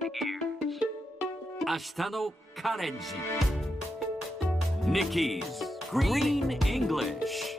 明日のカレンジ Nikki's Green English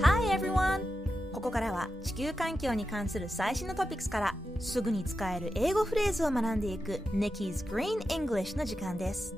Hi everyone! ここからは地球環境に関する最新のトピックスからすぐに使える英語フレーズを学んでいく Nikki's Green English の時間です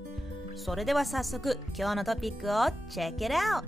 それでは早速今日のトピックを Check it out!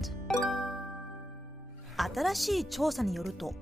新しい調査によると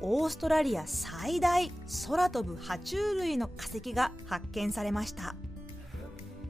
オーストラリア最大空飛ぶ爬虫類の化石が発見されました。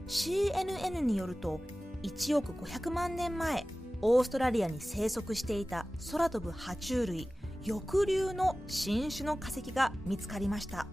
CNN によると1億500万年前オーストラリアに生息していた空飛ぶ爬虫類翼竜の新種の化石が見つかりました。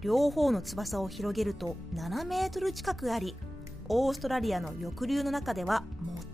両方の翼を広げると7メートル近くありオーストラリアの翼竜の中では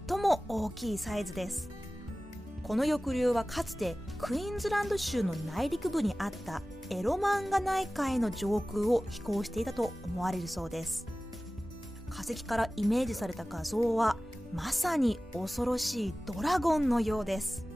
最も大きいサイズです。この翼竜はかつてクイーンズランド州の内陸部にあったエロマンガ内海の上空を飛行していたと思われるそうです。化石からイメージされた画像はまさに恐ろしいドラゴンのようです。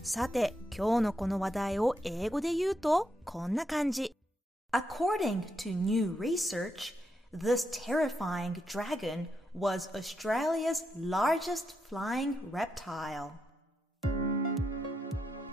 さて今日のこの話題を英語で言うとこんな感じ。According to new research, this terrifying dragon was Australia's largest flying reptile.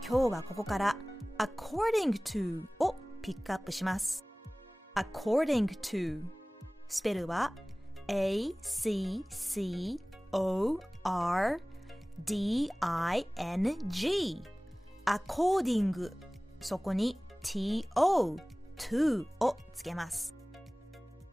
今日はここから according to をピックアップします。according to スペルは a-c-c-o-r-d-i-n-g according そこに to to をつけます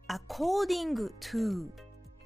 according to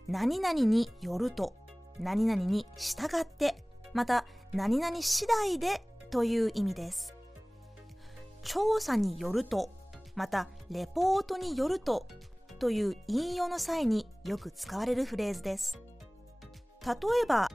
何々によると何々に従ってまた何々次第でという意味です調査によるとまたレポートによるとという引用の際によく使われるフレーズです例えば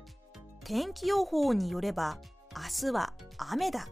天気予報によれば明日は雨だ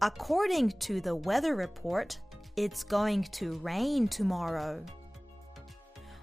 According to the weather report, it's going to rain tomorrow.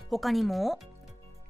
他にも、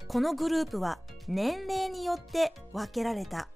このグループは年齢によって分けられた。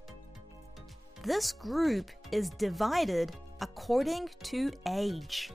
This group is divided according to age.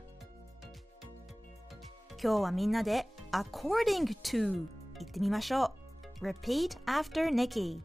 今日はみんなで according to 言ってみましょう。Repeat after Nikki.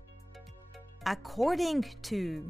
According to.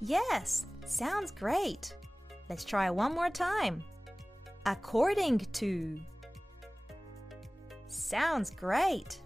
Yes, sounds great. Let's try one more time. According to. Sounds great.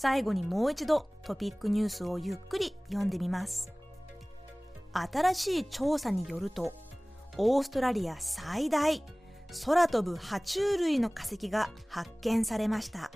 最後にもう一度トピックニュースをゆっくり読んでみます。新しい調査によると、オーストラリア最大空飛ぶ爬虫類の化石が発見されました。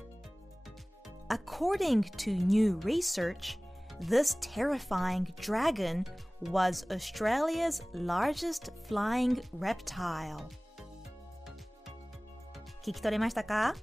According to new research, this terrifying dragon was Australia's largest flying reptile. 聞き取れましたか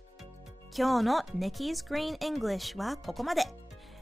今日の Nikki's Green English はここまで。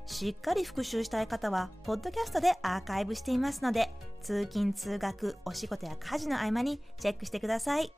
しっかり復習したい方は、ポッドキャストでアーカイブしていますので、通勤・通学、お仕事や家事の合間にチェックしてください。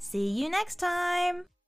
See you next time!